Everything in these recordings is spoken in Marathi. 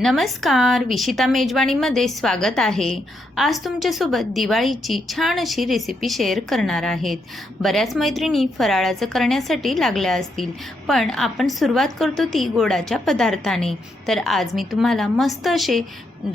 नमस्कार विशिता मेजवानीमध्ये स्वागत आहे. आज तुमच्यासोबत दिवाळीची छान अशी रेसिपी शेअर करणार आहेत. बऱ्याच मैत्रिणी फराळाचं करण्यासाठी लागल्या असतील पण आपण सुरुवात करतो ती गोडाच्या पदार्थाने. तर आज मी तुम्हाला मस्त असे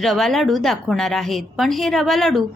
रवा लाडू दाखवणार आहेत. पण हे रवा लाडू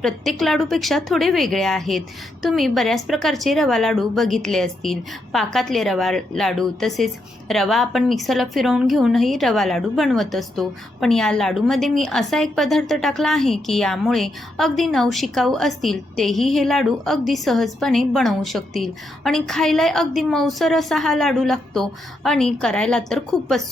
प्रत्येक लाडूपेक्षा थोडे वेगळे आहेत. तुम्ही बऱ्याच प्रकारचे रवा लाडू बघितले असतील. पाकातले रवा लाडू तसेच रवा आपण मिक्सरला फिरवून घेऊनही रवा लाडू बनवत असतो. पण या लाडूमध्ये मी असा एक पदार्थ टाकला आहे की यामुळे अगदी नवशिकाऊ असतील तेही हे लाडू अगदी सहजपणे बनवू शकतील. आणि खायला अगदी मऊसर असा हा लाडू लागतो. आणि करायला तर खूपच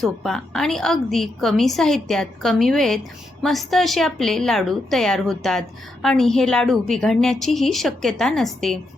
सोपा आणि अगदी कमी साहित्यात कमी वेळेत मस्त असे आपले लाडू तयार होतात. आणि हे लाडू बिघडण्याचीही शक्यता नसते.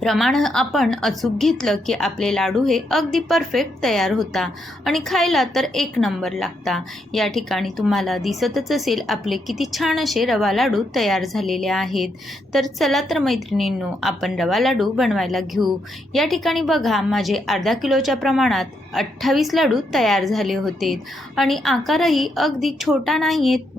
प्रमाण आपण अचूक घेतलं की आपले लाडू हे अगदी परफेक्ट तयार होता आणि खायला तर एक नंबर लागता. या ठिकाणी तुम्हाला दिसतच असेल आपले किती छान असे रवा लाडू तयार झालेले आहेत. तर चला तर मैत्रिणींनो आपण रवा लाडू बनवायला घेऊ. या ठिकाणी बघा माझे अर्धा किलोच्या प्रमाणात अठ्ठावीस लाडू तयार झाले होते. आणि आकारही अगदी छोटा नाही आहेत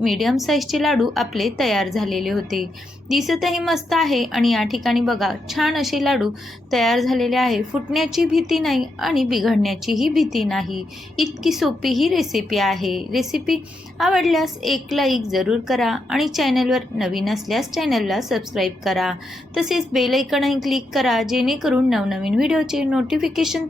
मीडियम साईजचे लाडू आपले तयार झालेले होते. दिसतही मस्त आहे आणि या ठिकाणी बघा छान असे लाडू तयार झालेले आहे. फुटण्याची भीती नाही आणि बिघडण्याचीही भीती नाही. इतकी सोपी ही रेसिपी आहे. रेसिपी आवडल्यास एक लाईक जरूर करा आणि चॅनलवर नवीन असल्यास चॅनलला सबस्क्राईब करा. तसेच बेलायकनही क्लिक करा जेणेकरून नवनवीन व्हिडिओचे नोटिफिकेशन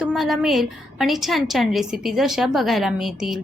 तुम्हाला मिळेल आणि छान छान रेसिपीज अशा बघायला मिळतील.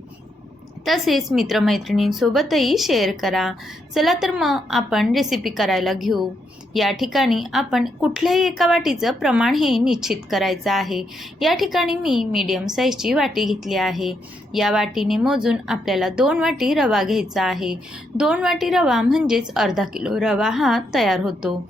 तसेच मित्रमैत्रिणींसोबतही शेअर करा. चला तर मग आपण रेसिपी करायला घेऊ. या ठिकाणी आपण कुठल्याही एका वाटीचं प्रमाण हे निश्चित करायचं आहे. या ठिकाणी मी मीडियम साईजची वाटी घेतली आहे. या वाटीने मोजून आपल्याला दोन वाटी रवा घ्यायचा आहे. दोन वाटी रवा म्हणजेच अर्धा किलो रवा हा तयार होतो.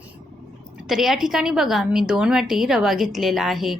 तर या ठिकाणी बघा मी दोन वाटी रवा घेतलेला आहे.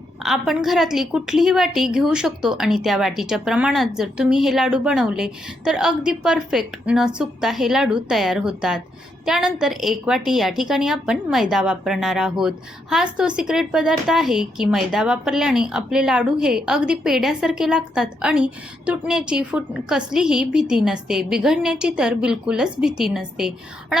आपण घरातली कुठलीही वाटी घेऊ शकतो आणि त्या वाटीच्या प्रमाणात जर तुम्ही हे लाडू बनवले तर अगदी परफेक्ट न चुकता हे लाडू तयार होतात. त्यानंतर एक वाटी या ठिकाणी आपण मैदा वापरणार आहोत. हाच तो सिक्रेट पदार्थ आहे की मैदा वापरल्याने आपले लाडू हे अगदी पेड्यासारखे लागतात आणि तुटण्याची फुट कसलीही भीती नसते बिघडण्याची तर बिलकुलच भीती नसते. आणि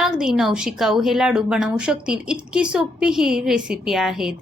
अगदी नवशिकाऊ हे लाडू बनवू शकतील इतकी सोपी ही रेसिपी आहेत.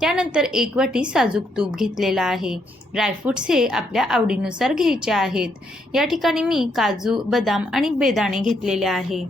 त्यानंतर एक वाटी साजूक तूप घेतलेला आहे. ड्रायफ्रूट्स हे आपल्या आवडीनुसार घ्यायचे आहेत. या ठिकाणी मी काजू बदाम आणि बेदाणे घेतलेले आहे.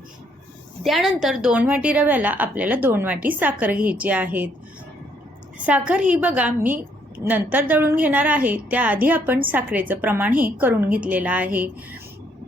त्यानंतर दोन वाटी रव्याला आपल्याला दोन वाटी साखर घ्यायची आहेत साखर ही बघा मी नंतर दळून घेणार आहे. त्याआधी आपण साखरेचं प्रमाण हे करून घेतलेलं आहे.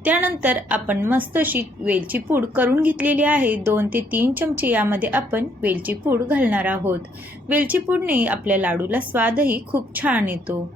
त्यानंतर आपण मस्त अशी वेलची पूड करून घेतलेली आहे. दोन ते तीन चमचे यामध्ये आपण वेलची पूड घालणार आहोत. वेलची पूडने आपल्या लाडूला स्वादही खूप छान येतो.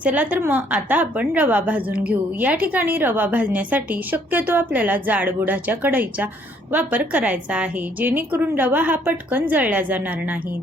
चला तर मग आता आपण रवा भाजून घेऊ. या ठिकाणी रवा भाजण्यासाठी शक्यतो आपल्याला जाडबुडाच्या कढईचा वापर करायचा आहे. जेणेकरून रवा हा पटकन जळला जाणार नाहीत.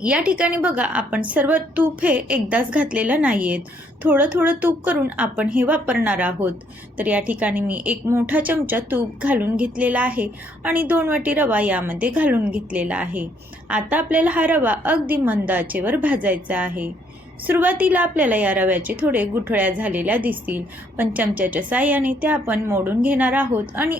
या ठिकाणी बघा आपण सर्व तूप हे एकदाच घातलेलं नाही आहेत थोडं थोडं तूप करून आपण हे वापरणार आहोत. तर या ठिकाणी मी एक मोठा चमचा तूप घालून घेतलेला आहे आणि दोन वाटी रवा यामध्ये घालून घेतलेला आहे. आता आपल्याला हा रवा अगदी मंदाचेवर भाजायचा आहे. सुरुवातीला आपल्याला या रव्याचे थोडे गुठळ्या झालेल्या दिसतील पण चमच्याच्या साह्याने त्या आपण मोडून घेणार आहोत आणि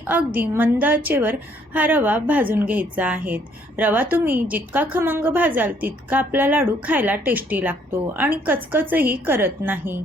अगदी मंद आचेवर हा रवा भाजून घ्यायचा आहे. रवा तुम्ही जितका खमंग भाजाल तितका आपला लाडू खायला टेस्टी लागतो आणि कचकचही करत नाही.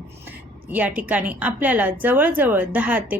या ठिकाणी आपल्याला जवळजवळ दहा ते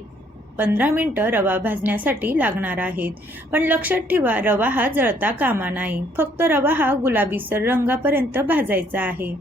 पंधरा मिनटं रवा भाजण्यासाठी लागणार आहेत. पण लक्षात ठेवा रवा हा जळता कामा नाही. फक्त रवा हा गुलाबीसर रंगापर्यंत भाजायचा आहे.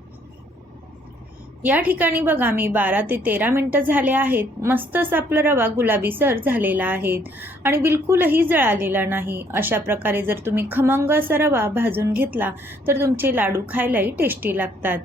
या ठिकाणी बघा मी बारा ते तेरा मिनटं झाले आहेत. मस्तच आपला रवा गुलाबीसर झालेला आहे आणि बिलकुलही जळालेला नाही. अशा प्रकारे जर तुम्ही खमंग असा रवा भाजून घेतला तर तुमचे लाडू खायलाही टेस्टी लागतात.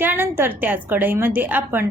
त्यानंतर त्याच कढईमध्ये आपण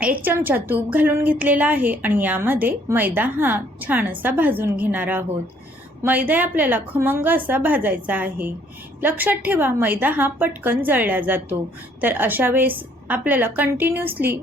एक चमचा तूप घालून घेतलेला आहे आणि यामध्ये मैदा हा छान असा भाजून घेणार आहोत. मैदा आपल्याला खमंग असा भाजायचा आहे. लक्षात ठेवा मैदा हा पटकन जळला जातो. तर अशा वेळेस आपल्याला कंटिन्युअसली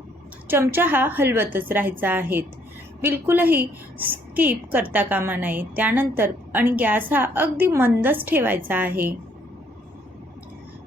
चमचा हा हलवतच राहायचा आहेत बिलकुलही स्किप करता कामा नये. त्यानंतर आणि गॅस हा अगदी मंदच ठेवायचा आहे.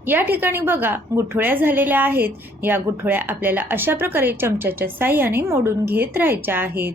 या ठिकाणी बघा गुठळ्या झालेल्या आहेत. या गुठळ्या आपल्याला अशा प्रकारे चमच्याच्या साह्याने मोडून घेत राहायच्या आहेत.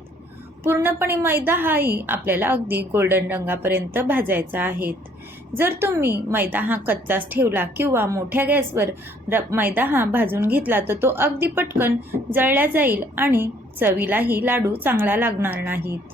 पूर्णपणे मैदा हाही आपल्याला अगदी गोल्डन रंगापर्यंत भाजायचा आहेत. जर तुम्ही मैदा हा कच्चाच ठेवला किंवा मोठ्या गॅसवर र मैदा हा भाजून घेतला तर तो अगदी पटकन जळला जाईल आणि चवीलाही लाडू चांगला लागणार नाहीत.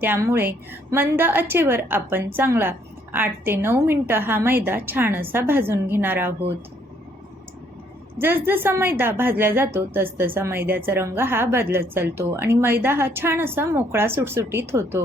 त्यामुळे मंद आचेवर आपण चांगला आठ ते नऊ मिनटं हा मैदा छान असा भाजून घेणार आहोत. जसजसा मैदा भाजला जातो तसतसा मैद्याचा रंग हा बदलत चालतो आणि मैदा हा छान असा मोकळा सुटसुटीत होतो.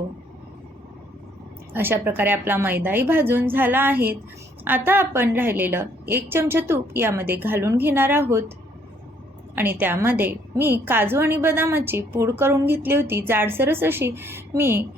अशा प्रकारे आपला मैदाही भाजून झाला आहे. आता आपण राहिलेलं एक चमचा तूप यामध्ये घालून घेणार आहोत. आणि त्यामध्ये मी काजू आणि बदामाची पूड करून घेतली होती. जाडसरस अशी मी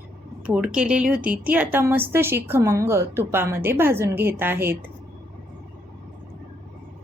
पूड केलेली होती. ती आता मस्त अशी खमंग तुपामध्ये भाजून घेत आहेत.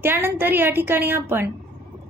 त्यानंतर या ठिकाणी आपण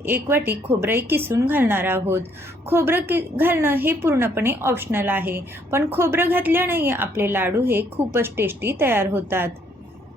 एक वाटी खोबरंही किसून घालणार आहोत. खोबरं कि घालणं हे पूर्णपणे ऑप्शनल आहे. पण खोबरं घातल्याने आपले लाडू हे खूपच टेस्टी तयार होतात.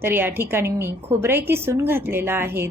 तर या ठिकाणी मी खोबरंही किसून घातलेलं आहेत.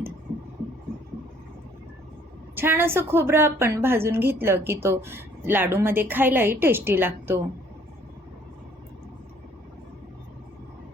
छान असं खोबरं आपण भाजून घेतलं की तो लाडूमध्ये खायलाही टेस्टी लागतो.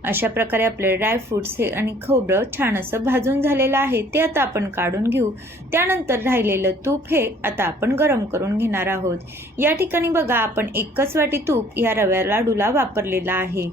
अशा प्रकारे आपले ड्रायफ्रूट्स हे आणि खोबरं छान असं भाजून झालेलं आहे ते आता आपण काढून घेऊ. त्यानंतर राहिलेलं तूप हे आता आपण गरम करून घेणार आहोत. या ठिकाणी बघा आपण एकच वाटी तूप या रव्या लाडूला वापरलेला आहे.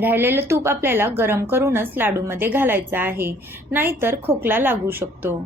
राहिलेलं तूप आपल्याला गरम करूनच लाडूमध्ये घालायचं आहे. नाहीतर खोकला लागू शकतो.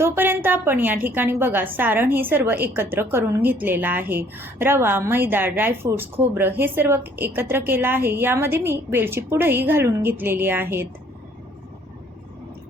तोपर्यंत आपण या ठिकाणी बघा सारण हे सर्व एकत्र करून घेतलेलं आहे. रवा मैदा ड्रायफ्रूट्स खोबरं हे सर्व एकत्र केलं आहे. यामध्ये मी वेलची पुढंही घालून घेतलेली आहेत.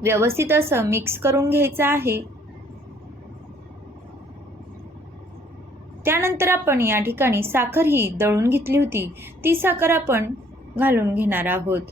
व्यवस्थित असं मिक्स करून घ्यायचं आहे. त्यानंतर आपण या ठिकाणी साखर ही दळून घेतली होती. ती साखर आपण घालून घेणार आहोत.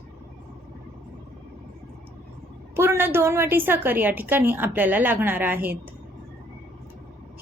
पूर्ण दोन वाटी साखर या ठिकाणी आपल्याला लागणार आहेत.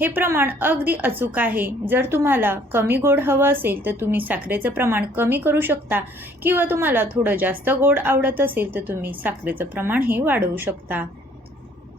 हे प्रमाण अगदी अचूक आहे. जर तुम्हाला कमी गोड हवं असेल तर तुम्ही साखरेचं प्रमाण कमी करू शकता किंवा तुम्हाला थोडं जास्त गोड आवडत असेल तर तुम्ही साखरेचं प्रमाण हे वाढवू शकता.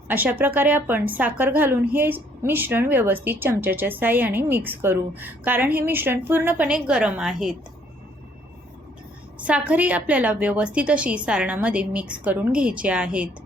अशा प्रकारे आपण साखर घालून हे मिश्रण व्यवस्थित चमच्याच्या साह्याने मिक्स करू. कारण हे मिश्रण पूर्णपणे गरम आहेत. साखरही आपल्याला व्यवस्थित अशी सारणामध्ये मिक्स करून घ्यायची आहेत.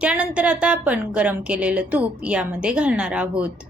त्यानंतर आता आपण गरम केलेलं तूप यामध्ये घालणार आहोत.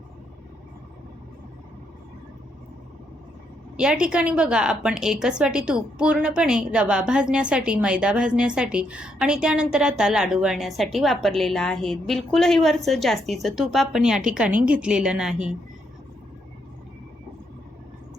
या ठिकाणी बघा आपण एकच वाटी तूप पूर्णपणे रवा भाजण्यासाठी मैदा भाजण्यासाठी आणि त्यानंतर आता लाडू वळण्यासाठी वापरलेला आहे. बिलकुलही वरचं जास्तीचं तूप आपण या ठिकाणी घेतलेलं नाही.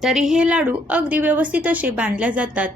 तरी हे लाडू अगदी व्यवस्थित असे बांधल्या जातात.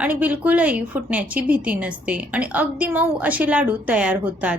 आणि बिलकुलही फुटण्याची भीती नसते आणि अगदी मऊ असे लाडू तयार होतात.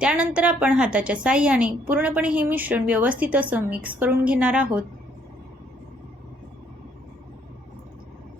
त्यानंतर आपण हाताच्या साह्याने पूर्णपणे हे मिश्रण व्यवस्थित असं मिक्स करून घेणार आहोत.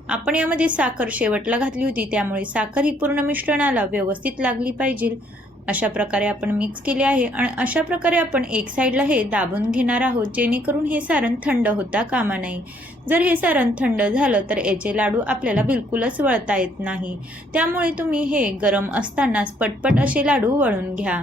आपण यामध्ये साखर शेवटला घातली होती त्यामुळे साखर ही पूर्ण मिश्रणाला व्यवस्थित लागली पाहिजे. अशा प्रकारे आपण मिक्स केले आहे आणि अशा प्रकारे आपण एक साईडला हे दाबून घेणार आहोत जेणेकरून हे सारण थंड होता कामा नाही. जर हे सारण थंड झालं तर याचे लाडू आपल्याला बिलकुलच वळता येत नाही. त्यामुळे तुम्ही हे गरम असतानाच पटपट असे लाडू वळून घ्या.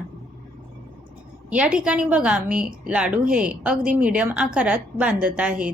या ठिकाणी बघा मी लाडू हे अगदी मीडियम आकारात बांधत आहेत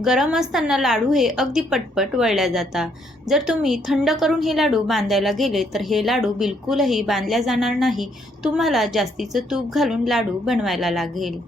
गरम असताना लाडू हे अगदी पटपट वळल्या जातात जर तुम्ही थंड करून हे लाडू बांधायला गेले तर हे लाडू बिलकुलही बांधल्या जाणार नाही. तुम्हाला जास्तीचं तूप घालून लाडू बनवायला लागेल.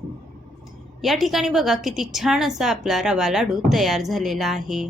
या ठिकाणी बघा किती छान असा आपला रवा लाडू तयार झालेला आहे.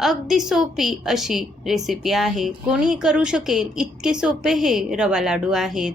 अगदी सोपी अशी रेसिपी आहे. कोणीही करू शकेल इतके सोपे हे रवा लाडू आहेत.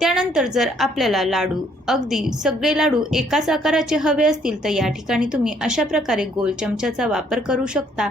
त्यानंतर जर आपल्याला लाडू अगदी सगळे लाडू एकाच आकाराचे हवे असतील तर या ठिकाणी तुम्ही अशा प्रकारे गोल चमच्याचा वापर करू शकता.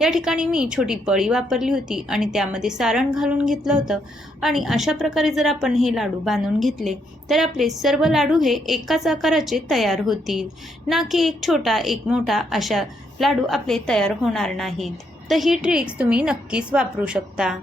या ठिकाणी मी छोटी पळी वापरली होती आणि त्यामध्ये सारण घालून घेतलं होतं. आणि अशा प्रकारे जर आपण हे लाडू बांधून घेतले तर आपले सर्व लाडू हे एकाच आकाराचे तयार होतील. ना की एक छोटा एक मोठा अशा लाडू आपले तयार होणार नाहीत. तर ही ट्रिक्स तुम्ही नक्कीच वापरू शकता.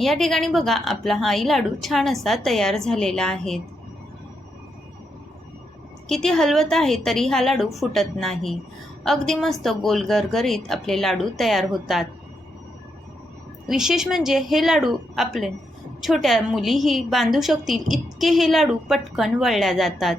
या ठिकाणी बघा आपला हाही लाडू छान असा तयार झालेला आहे. किती हलवत आहे तरी हा लाडू फुटत नाही. अगदी मस्त गोल गरगरीत आपले लाडू तयार होतात. विशेष म्हणजे हे लाडू आपले छोट्या मुलीही बांधू शकतील इतके हे लाडू पटकन वळल्या जातात.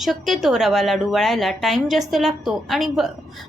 शक्यतो रवा लाडू वळायला टाईम जास्त लागतो आणि ब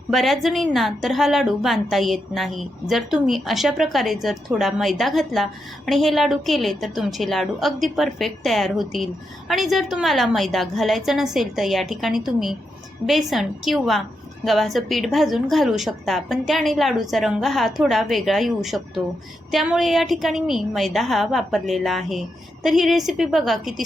बऱ्याच जणींना तर हा लाडू बांधता येत नाही. जर तुम्ही अशा प्रकारे जर थोडा मैदा घातला आणि हे लाडू केले तर तुमचे लाडू अगदी परफेक्ट तयार होतील. आणि जर तुम्हाला मैदा घालायचा नसेल तर या ठिकाणी तुम्ही बेसन किंवा गव्हाचं पीठ भाजून घालू शकता पण त्याने लाडूचा रंग हा थोडा वेगळा येऊ शकतो. त्यामुळे या ठिकाणी मी मैदा हा वापरलेला आहे. तर ही रेसिपी बघा किती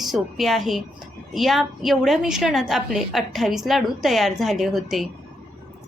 सोपी आहे. या एवढ्या मिश्रणात आपले अठ्ठावीस लाडू तयार झाले होते.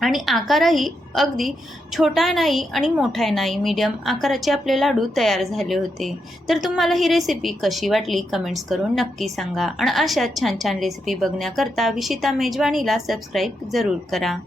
आणि आकारही अगदी छोटा नाही आणि मोठा नाही मीडियम आकाराचे आपले लाडू तयार झाले होते. तर तुम्हाला ही रेसिपी कशी वाटली कमेंट्स करून नक्की सांगा. आणि अशाच छान छान रेसिपी बघण्याकरता विशिता मेजवानीला सबस्क्राईब जरूर करा.